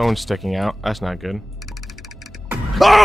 Phone sticking out. That's not good. Ah!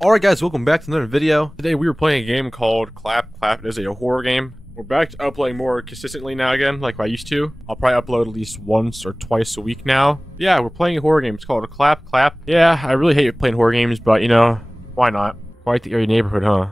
Alright guys, welcome back to another video. Today we were playing a game called Clap Clap. It is a horror game. We're back to uploading more consistently now again, like I used to. I'll probably upload at least once or twice a week now. Yeah, we're playing a horror game. It's called Clap Clap. Yeah, I really hate playing horror games, but you know, why not? Quite the eerie neighborhood, huh?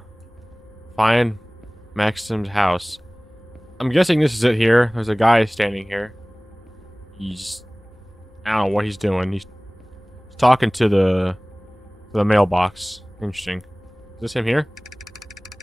Find Maxim's house. I'm guessing this is it here. There's a guy standing here. He's... I don't know what he's doing. He's, he's talking to the... To the mailbox. Interesting. Is this him here?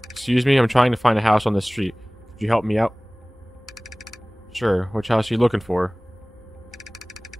Excuse me, I'm trying to find a house on the street. Could you help me out? Sure. Which house are you looking for?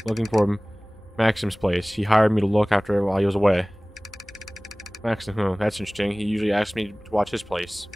Looking for Maxim's place. He hired me to look after it while he was away. Maxim, hmm, that's interesting. He usually asks me to watch his place.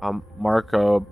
I'm Marco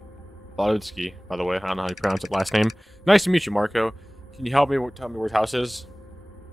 Balutsky, by the way. I don't know how you pronounce it last name. Nice to meet you, Marco. Can you help me tell me where his house is?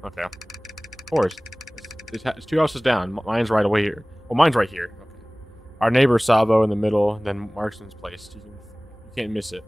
Okay. Of course. It's, it's two houses down. Mine's right away here. Well, mine's right here. Okay. Our neighbor Savo in the middle, then Markson's place. You, can, you can't miss it.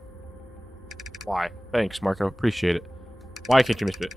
Why? Thanks, Marco. Appreciate it. Why can't you miss it?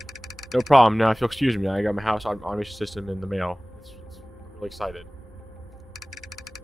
No problem. Now, if you'll excuse me, I got my house automation system in the mail. It's, it's, really excited.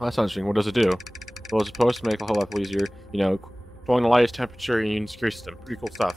That's interesting. What does it do? Well, it's supposed to make a whole lot easier. You know, controlling the lightest temperature in security system. Pretty cool stuff.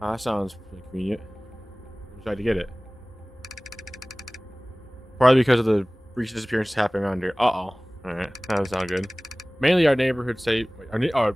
Uh, that sounds pretty convenient. I'm excited to get it. Probably because of the recent disappearances happening around here. Uh-oh. Alright, that doesn't sound good. Mainly our neighborhood say... Our, uh,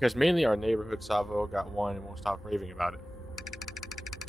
because mainly our neighborhood Savo got one and won't stop raving about it.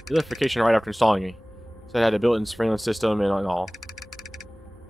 Notification right after installing it. Said it had a built-in surveillance system and all.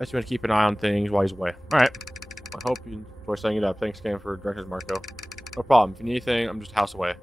I just want to keep an eye on things while he's away. Alright. I hope you enjoy setting it up. Thanks again for directions, Marco. No problem. If you need anything, I'm just a house away.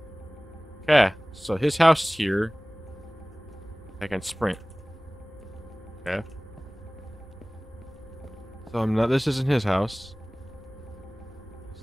Okay, so his house is here. I can sprint. Okay. So I'm not. This isn't his house.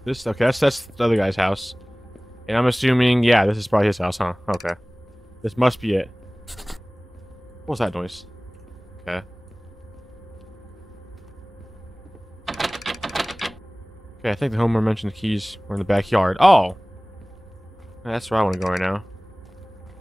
This okay? That's that's the other guy's house, and I'm assuming yeah, this is probably his house, huh? Okay. This must be it. What's that noise? Okay. Okay, I think the homeowner mentioned the keys were in the backyard. Oh! That's where I want to go right now.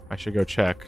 I should go check.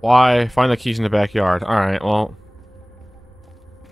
Why? Find the keys in the backyard. Alright, well...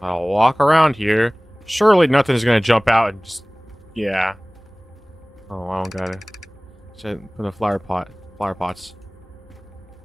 I'll walk around here. Surely nothing is going to jump out and just... Yeah. Oh, I don't got it. Put the flower pot. Flower pots.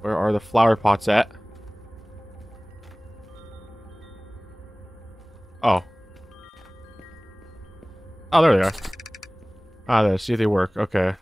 Where are the flower pots at? Oh. Oh, there they are. Ah, there. See if they work. Okay.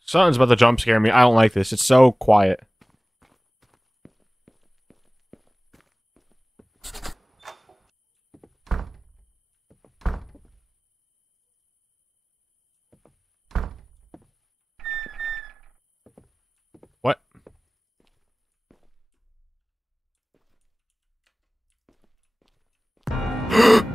Something's about to jump scare me. I don't like this. It's so quiet.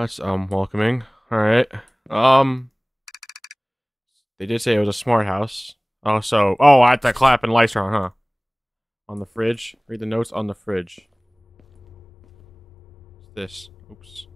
That's um welcoming. All right. Um they did say it was a smart house. Oh, so oh, I had to clap and lights on, huh? On the fridge. Read the notes on the fridge. What's this? Oops.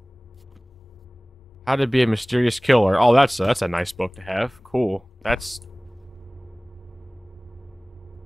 How to be a mysterious killer. Oh, that's a, that's a nice book to have. Cool. That's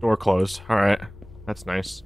door closed. All right, that's nice.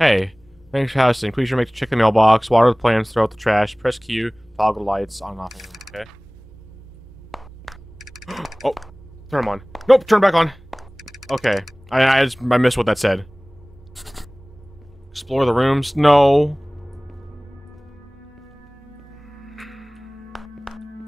Hey, thanks for housing. Please remember to check the mailbox, water the plants, throw out the trash, press Q, toggle the lights on and off. Okay. oh, turn them on. Nope, turn back on. Okay, I I, just, I missed what that said. Explore the rooms. No.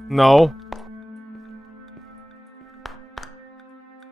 No.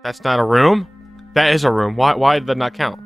That's not a room? That is a room. Why why did that not count?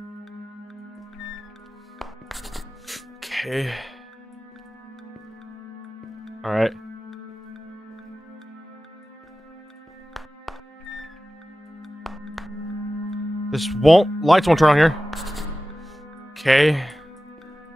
Okay. Alright. This won't lights won't turn on here. Okay.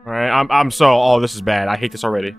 Alright, I'm I'm so oh this is bad. I hate this already.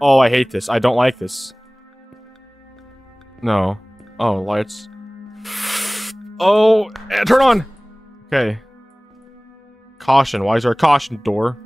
Oh, I hate this. I don't like this. No. Oh, lights. Oh, eh, turn on. Okay. Caution. Why is there a caution door?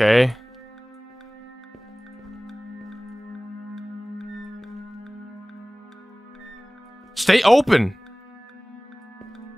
Okay. Stay open!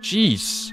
Jeez.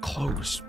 Close.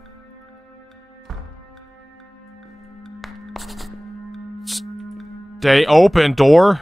Stay open, door.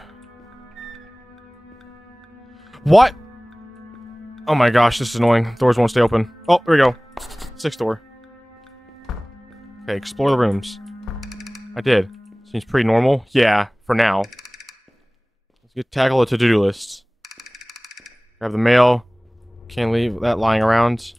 What? Oh my gosh, this is annoying. Doors won't stay open. Oh, there we go. Sixth door. Okay, explore the rooms. I did. Seems pretty normal. Yeah, for now. Let's get tackle the to-do list. Grab the mail. Can't leave that lying around.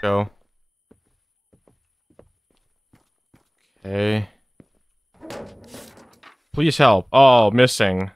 Go. Okay. Please help. Oh, missing.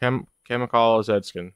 Chem chemical Zedskin.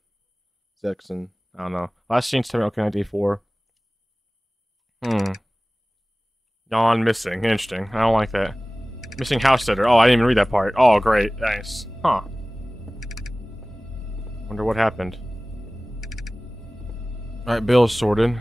Zexon. I don't know. Last seen Terminal Connect D4. Hmm. Non missing. Interesting. I don't like that. Missing house sitter. Oh, I didn't even read that part. Oh, great. Nice. Huh. Wonder what happened. Alright, Bill's sorted.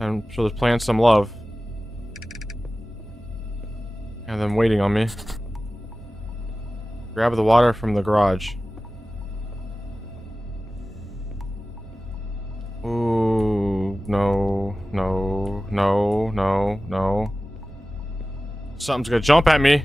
I'm sure there's plants some love. And them waiting on me. Grab the water from the garage. Something's gonna jump at me.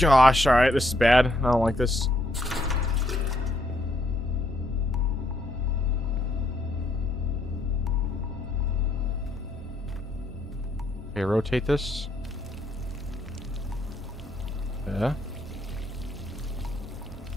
Gosh, alright, this is bad. I don't like this. Okay, rotate this. Yeah.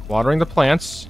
Watering the plants.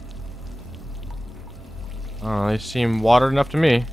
Oh, they seem watered enough to me.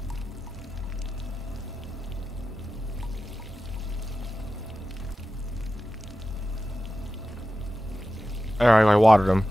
Alright, I watered them.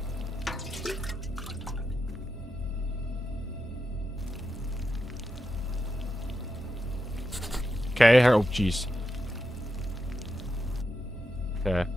Okay, oh jeez. Okay.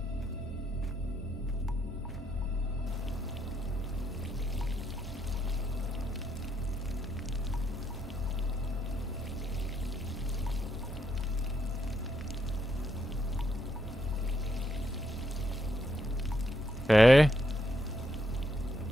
Okay.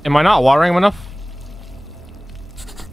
Am I not watering him enough?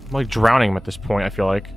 I'm like drowning him at this point, I feel like.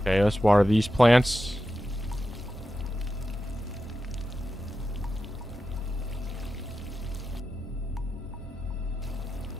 Okay, let's water these plants.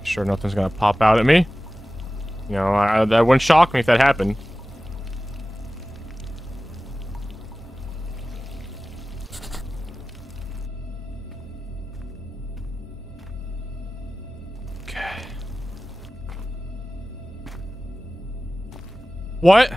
Sure nothing's gonna pop out at me. You know, I, that wouldn't shock me if that happened. What?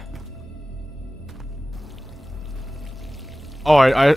Oh, I, I...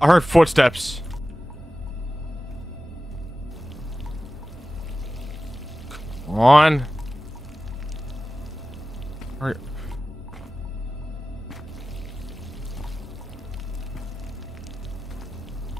I heard footsteps. Come on. Right.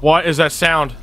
What is that sound?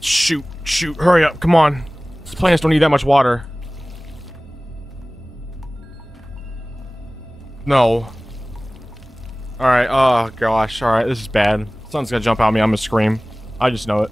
Shoot, shoot, hurry up, come on. These plants don't need that much water. No. Alright, oh gosh, alright, this is bad. Something's gonna jump out me, I'm gonna scream. I just know it.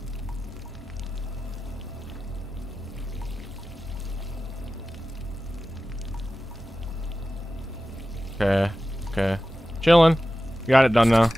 Okay, okay. Chilling. Got it done now.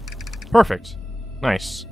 Perfect. Nice.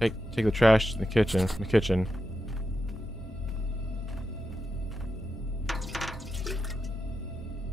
Take take the trash to the kitchen. From The kitchen.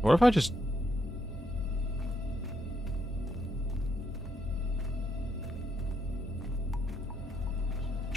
What if I just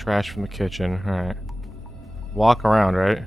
Trash from the kitchen. Alright. Walk around, right?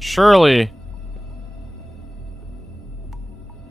Surely...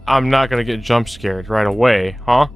I'm not gonna get jump scared right away, huh?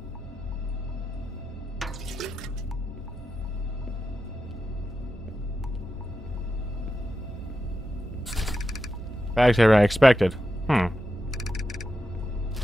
Bags I expected. Hmm.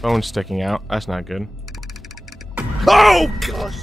Bone sticking out. That's not good. Oh, gosh!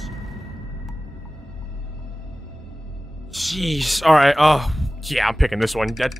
Jeez. Alright, oh. Yeah, I'm picking this one. That...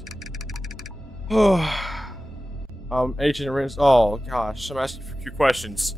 Oh. um, ancient rinse. Oh, gosh. I'm asking for a few questions.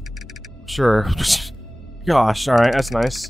Sure. gosh, alright, that's nice.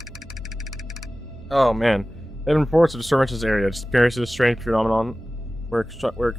Oh, man. There have been reports of disturbances in this area. Disappearances, strange phenomenon. We're, we're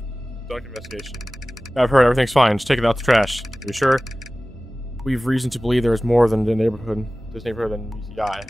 investigation. I've heard everything's fine. Just take it out the trash. Are you sure? We've reason to believe there's more than the neighborhood, this neighborhood than eye.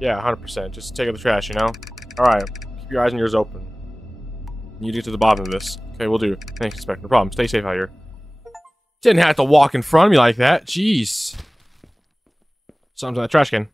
Yeah, 100%. Just take out the trash, you know? Alright. Keep your eyes and ears open. You get to the bottom of this. Okay, we'll do. Thanks, Inspector. No problem. Stay safe out here. Didn't have to walk in front of me like that. Jeez. Something's in that trash can.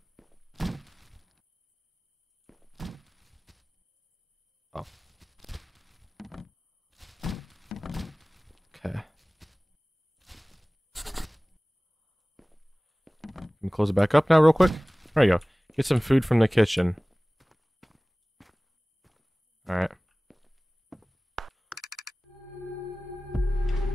Oh. Okay. Can close it back up now real quick? There you go. Get some food from the kitchen. Alright.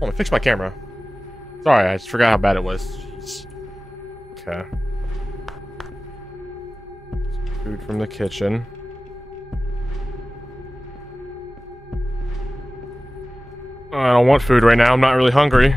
Oh, I fixed my camera. Sorry, I just forgot how bad it was. Jeez. Okay. Food from the kitchen. I don't want food right now. I'm not really hungry.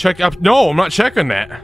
Check up. No, I'm not checking that.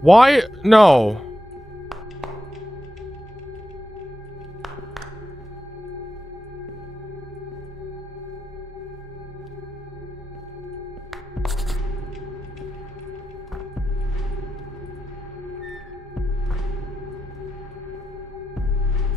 Why? No.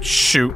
Shoot.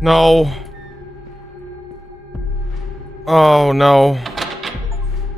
No. Oh, no.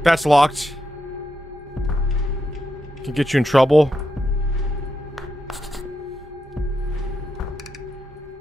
That's locked. Can get you in trouble.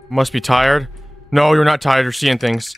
Must be tired. No, you're not tired. You're seeing things.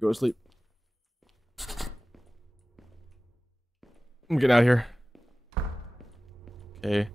Go to sleep. I'm getting out of here. Okay.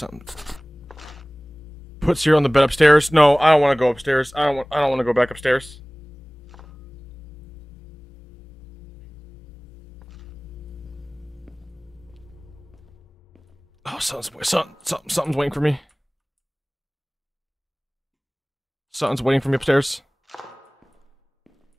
Something. Put Sierra on the bed upstairs. No, I don't want to go upstairs. I don't want. I don't want to go back upstairs. Oh, something's, something, something, something's waiting for me. Something's waiting for me upstairs.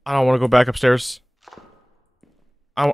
I don't want to go back upstairs. I,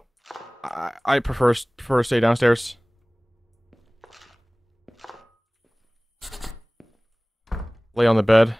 I, I prefer prefer to stay downstairs. Lay on the bed.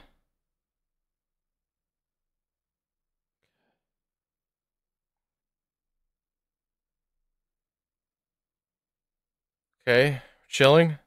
Okay, chilling.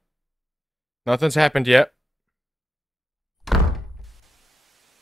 Nothing's happened yet.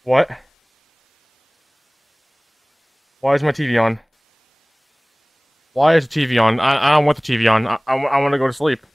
What? Why is my TV on? Why is the TV on? I, I don't want the TV on. I, I, I want to go to sleep.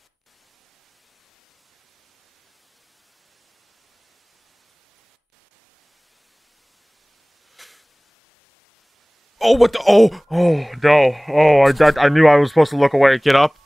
Oh, what the? Oh, oh, no. Oh, I, I, I knew I was supposed to look away. Get up.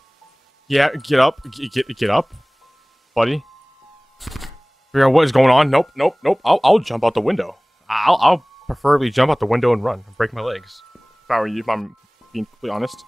Yeah, get up. Get, get up. Buddy. Figure out what is going on. Nope, nope, nope. I'll, I'll jump out the window. I'll, I'll preferably jump out the window and run. And break my legs. If I were you, if I'm being completely honest.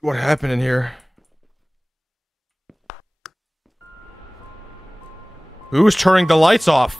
What happened in here? Who's turning the lights off?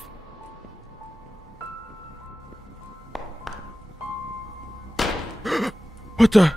what the?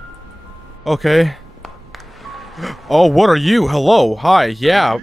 Okay. Oh, what are you? Hello. Hi. Yeah.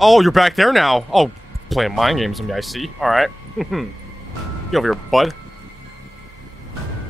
Oh, you're back there now. Oh, playing mind games with me, I see. Alright. Get over here, bud.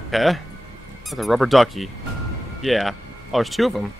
Okay. That's a rubber ducky. Yeah. Oh, there's two of them.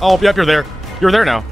Oh, yep, you're there. You're there now.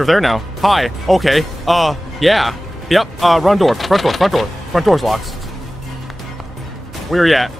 You're there now. Hi. Okay. Uh, yeah. Yep. Uh, run door. Front door. Front door. Front door's locked. Where are you at?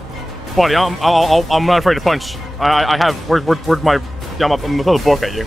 Buddy, I'm, I'll, I'll, I'm not afraid to punch. I, I, I have, where, where, where's my, yeah, I'm, I'm gonna throw the book at you.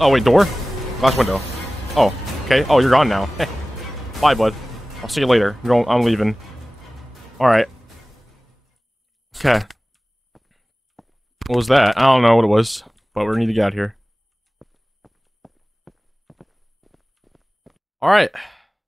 Oh, wait, door? Glass window. Oh, okay. Oh, you're gone now. Bye, bud. I'll see you later. I'm, going, I'm leaving. Alright. Okay. What was that? I don't know what it was, but we need to get out here. Alright.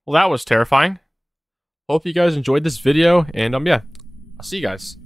Well, that was terrifying. Hope you guys enjoyed this video, and um, yeah. I'll see you guys.